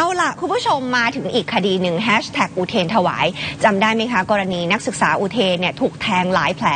เอาล่ะ คุณผู้ชมมาถึงอีกคดีหนึ่งแฮชแท็กอุเทนถวายจำได้ไหมคะ กรณีนักศึกษาอุเทนเนี่ยถูกแทงหลายแผล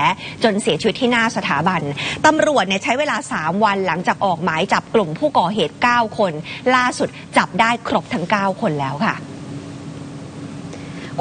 จนเสียชีวิตที่หน้าสถาบันตำรวจเนี่ยใช้เวลา 3 วันหลังจากออกหมายจับกลุ่มผู้ก่อเหตุ 9 คน ล่าสุดจับได้ครบทั้ง 9 คนแล้วค่ะ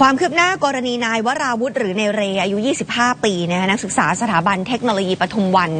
ความคืบหน้ากรณีนายวราวุธหรือในเรอายุ 25 ปีนะคะนักศึกษาสถาบันเทคโนโลยีปทุมวัน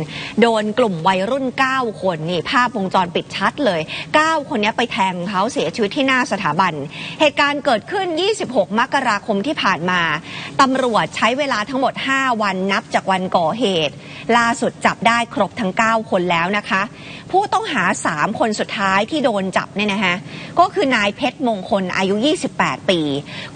โดนกลุ่มวัยรุ่น 9 คนนี่ภาพวงจรปิดชัดเลย 9 คนนี้ไปแทงเขาเสียชีวิตที่หน้าสถาบัน เหตุการณ์เกิดขึ้น 26 มกราคมที่ผ่านมาตำรวจใช้เวลาทั้งหมด 5 วันนับจากวันก่อเหตุ ล่าสุดจับได้ครบทั้ง 9 คนแล้วนะคะ ผู้ต้องหา 3 คนสุดท้ายที่โดนจับเนี่ยนะคะก็คือนายเพชรมงคลอายุ 28 ปี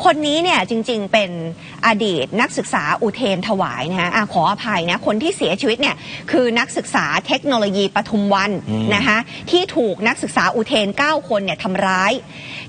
คนนี้เนี่ยจริงๆเป็นอดีตนักศึกษาอุเทนถวายนะคะอะขออภัยนะคนที่เสียชีวิตเนี่ยคือนักศึกษาเทคโนโลยีปทุมวันอืมนะคะที่ถูกนักศึกษาอุเทน 9 คนเนี่ยทำร้าย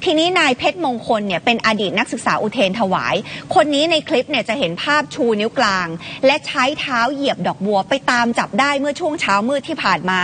ทีนี้นายเพชรมงคลเนี่ยเป็นอดีตนักศึกษาอุเทนถวาย คนนี้ในคลิปเนี่ยจะเห็นภาพชูนิ้วกลาง และใช้เท้าเหยียบดอกบัวไปตามจับได้เมื่อช่วงเช้ามืดที่ผ่านมา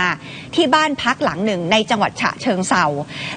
ที่บ้านพักหลังหนึ่งในจังหวัดฉะเชิงเซา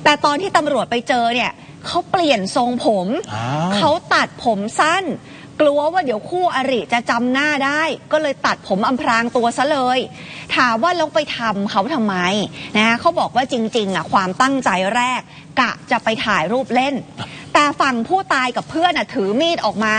แต่ตอนที่ตำรวจไปเจอเนี่ย เขาเปลี่ยนทรงผม อ้าว เขาตัดผมสั้น กลัวว่าเดี๋ยวคู่อริจะจำหน้าได้ ก็เลยตัดผมอำพรางตัวซะเลย ถามว่าแล้วไปทำเขาทำไมนะเขาบอกว่าจริงๆอะความตั้งใจแรก กะจะไปถ่ายรูปเล่น แต่ฝั่งผู้ตายกับเพื่อนอะถือมีดออกมา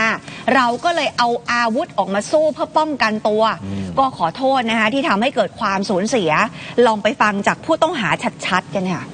เราก็เลยเอาอาวุธออกมาสู้เพื่อป้องกันตัว ก็ขอโทษนะคะที่ทำให้เกิดความสูญเสีย ลองไปฟังจากผู้ต้องหาชัดๆกันค่ะ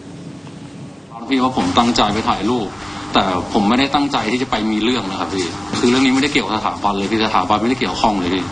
พี่ว่าผมตั้งใจไปถ่ายรูปแต่ผมไม่ได้ตั้งใจที่จะไปมีเรื่องนะครับพี่คือเรื่องนี้ไม่ได้เกี่ยวกับสถาบันเลยพี่สถาบันไม่ได้เกี่ยวข้องเลยพี่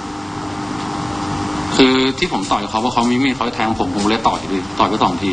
คือที่ผมต่อยเขาเพราะเขามีมีดเขาแทงผมผมเลยต่อยพี่ต่อยไปสองที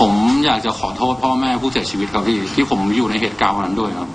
ผมอยากจะขอโทษพ่อแม่ผู้เสียชีวิตครับพี่ที่ผมอยู่ในเหตุการณ์นั้นด้วยครับ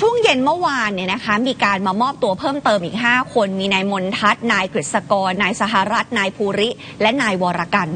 ช่วงเย็นเมื่อวานเนี่ยนะคะมีการมามอบตัวเพิ่มเติมอีก 5 คน มีนายมนทัศน์นายกฤษกร นายสหรัฐนายภูริ และนายวรกัน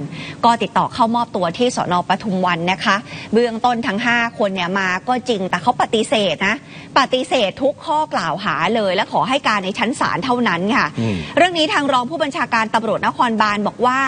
ก็ติดต่อเข้ามอบตัวที่สอนอปทุมวันนะคะ เบื้องต้นทั้ง 5 คนเนี่ยมาก็จริงแต่เขาปฏิเสธนะ ปฏิเสธทุกข้อกล่าวหาเลย และขอให้การในชั้นศาลเท่านั้นค่ะอืมเรื่องนี้ทางรองผู้บัญชาการตำรวจนครบาลบอกว่า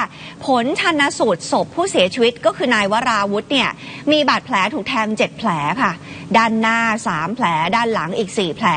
ผลชันสูตรศพผู้เสียชีวิตก็คือนายวราวุธเนี่ยมีบาดแผลถูกแทง7แผลค่ะ ด้านหน้า 3 แผลด้านหลังอีก 4 แผล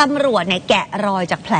ตำรวจเนี่ยแกะรอยจากแผล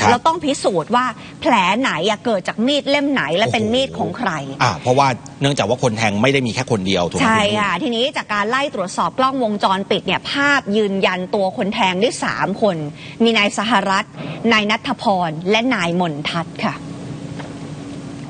ครับแล้วต้องพิสูจน์ว่าแผลไหนอะเกิดจากมีดเล่มไหนและเป็นโอ้โหมีดของใคร อ่าเพราะว่าเนื่องจากว่าคนแทงไม่ได้มีแค่คนเดียวถูกไหมใช่ณนุ่น ค่ะทีนี้จากการไล่ตรวจสอบกล้องวงจรปิดเนี่ยภาพยืนยันตัวคนแทงได้ 3 คน มีนายสหรัฐนายนัทพร และนายมนทัศน์ค่ะ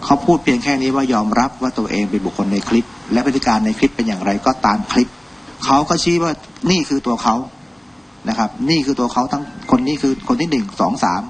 เขาพูดเพียงแค่นี้ว่ายอมรับว่าตัวเองเป็นบุคคลในคลิป และพฤติการในคลิปเป็นอย่างไรก็ตามคลิป เขาก็ชี้ว่านี่คือตัวเขา นะครับ นี่คือตัวเขาทั้งคนนี้คือคนที่หนึ่งสองสาม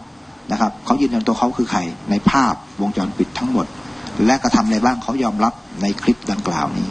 นะครับเขายืนยันตัวเขาคือใครในภาพวงจรปิดทั้งหมด และกระทำอะไรบ้างเขายอมรับในคลิปดังกล่าวนี้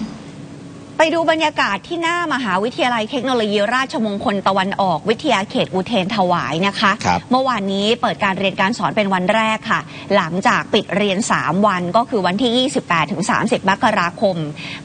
ไปดูบรรยากาศที่หน้ามหาวิทยาลัยเทคโนโลยีราชมงคลตะวันออก วิทยาเขตอุเทนถวายนะคะ ครับ เมื่อวานนี้เปิดการเรียนการสอนเป็นวันแรกค่ะ หลังจากปิดเรียน 3 วันก็คือวันที่ 28 ถึง 30 มกราคม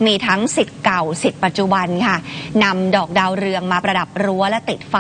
มีทั้งสิทธิ์เก่าสิทธิ์ปัจจุบันค่ะนำดอกดาวเรืองมาประดับรั้วและติดไฟ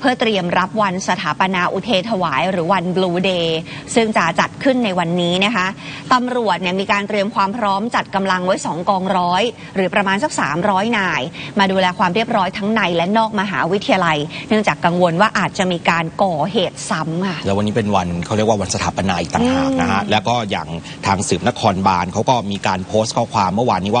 เพื่อเตรียมรับวันสถาปนาอุเทนถวาย หรือวันบลูเดย์ซึ่งจะจัดขึ้นในวันนี้นะคะตำรวจเนี่ยมีการเตรียมความพร้อมจัดกำลังไว้2กองร้อยหรือประมาณสัก300 นาย มาดูแลความเรียบร้อยทั้งในและนอกมหาวิทยาลัย เนื่องจากกังวลว่าอาจจะมีการก่อเหตุซ้ำค่ะ แล้ววันนี้เป็นวันเขาเรียกว่าวันสถาปนาอีกต่างหากนะฮะ แล้วก็อย่างทางสืบนครบาลเขาก็มีการโพสต์ข้อความเมื่อวานนี้ว่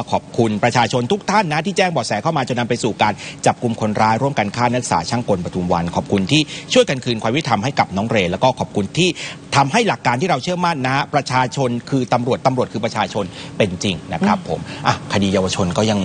าขอบคุณประชาชนทุกท่านนะที่แจ้งเบาะแสเข้ามาจนนำไปสู่การจับกลุ่มคนร้ายร่วมกันฆ่านักศึกษาช่างกลปทุมวัน ขอบคุณที่ช่วยกันคืนความยุติธรรมให้กับน้องเรนแล้วก็ขอบคุณที่ ทำให้หลักการที่เราเชื่อมั่นนะฮะประชาชนคือตำรวจตำรวจคือประชาชนเป็นจริงนะครับผมอะคดีเยาวชนก็ยัง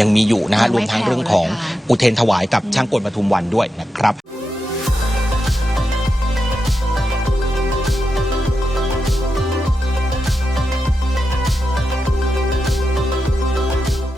ยังมีอยู่นะฮะยังรไม่วมทั้งแผ่วเรื่องของเลยค่ะอุเทนถวายกับช่างกลปทุมวันด้วยนะครับ